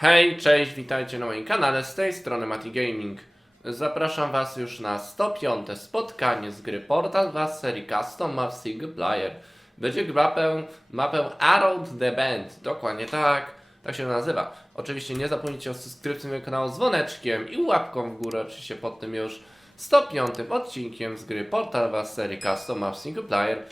Hej, cześć, witajcie na moim kanale, z tej strony Mati Gaming. Zapraszam Was już na 105 spotkanie z gry Portal 2 z serii Custom Map Single Player. Będzie mapę, mapę Around the Bend, dokładnie tak, tak się nazywa. Oczywiście nie zapomnijcie o subskrypcji mojego kanału dzwoneczkiem i łapką w górę, oczywiście pod tym już 105 odcinkiem z gry Portal 2 z serii Custom Map Single Player,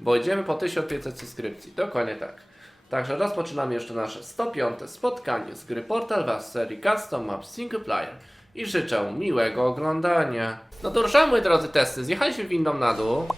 bo idziemy po 1500 subskrypcji, dokładnie tak. Także rozpoczynamy jeszcze nasze 105 spotkanie z gry Portal Was serii Custom Map Single Player i życzę miłego oglądania. No to ruszamy moi drodzy testy, zjechaliśmy windą na dół.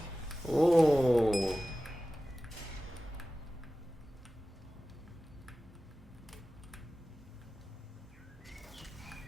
Uuu.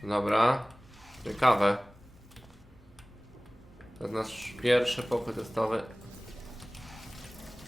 Dobra, ciekawe. To jest nasz pierwszy pokój testowy.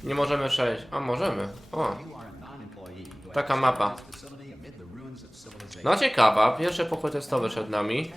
Nie możemy przejść. A możemy. O, Taka mapa. no ciekawa. Pierwszy pokój testowy przed nami.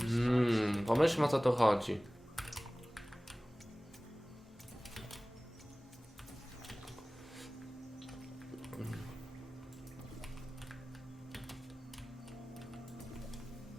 Hmm, pomyślmy o co tu chodzi.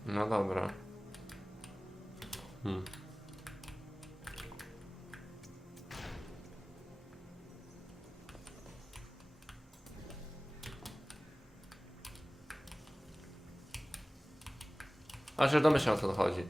No dobra. Hmm. A się domyślam o co to chodzi.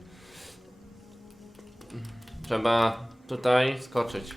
Trzeba tutaj skoczyć.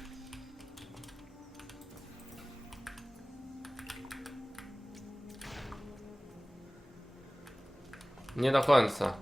Nie do końca.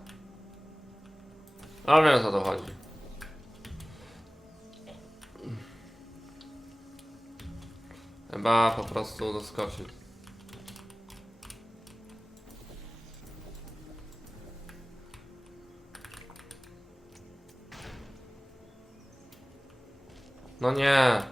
Ale wiem o co to chodzi. Chyba po prostu doskoczyć. No nie.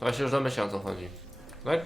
To się już domyślam o co chodzi. Tak?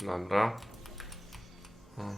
Dobra. Hmm.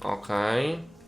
Okej.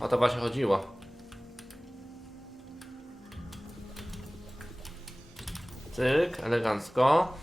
O to właśnie chodziło. Cyk, elegancko.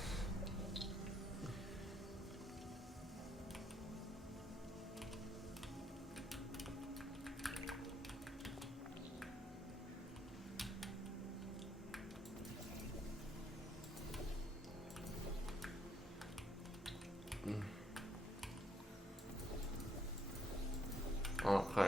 Okej.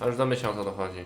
A już domyślam co to chodzi.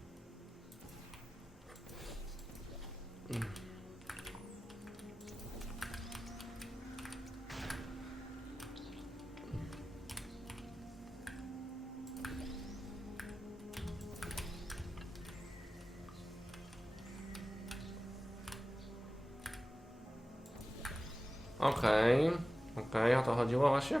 Okej. Okej, o to chodziło właśnie?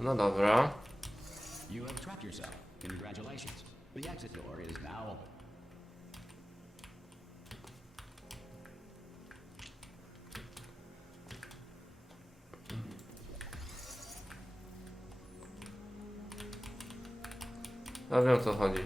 No dobra. You have trapped yourself. Congratulations. The exit door is now open. Ja wiem o co chodzi.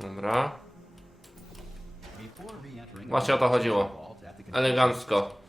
Dobra. Właśnie o to chodziło. Elegancko.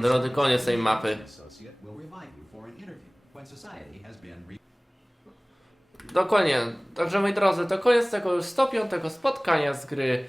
Drodzy koniec tej mapy. Dokładnie. Także moi drodzy, to koniec tego już 105 spotkania z gry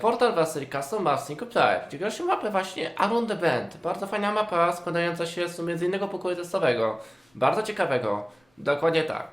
Portal Wasery Custom ma single player, gdzie gra się mapę właśnie Around the Bend. Bardzo fajna mapa, składająca się z sumie z innego pokoju testowego. Bardzo ciekawego. Dokładnie tak.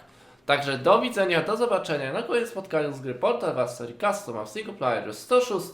Także do widzenia, do zobaczenia na kolejnym spotkaniu z gry Portal Wasery Custom ma w single player 106.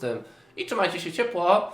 I trzymajcie się ciepło.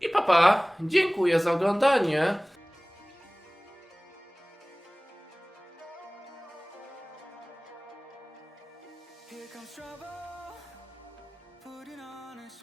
I papa, dziękuję za oglądanie.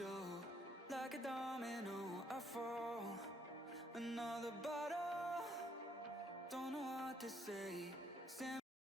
On like a domino. I fall, another bottle. Don't know what to say. Stand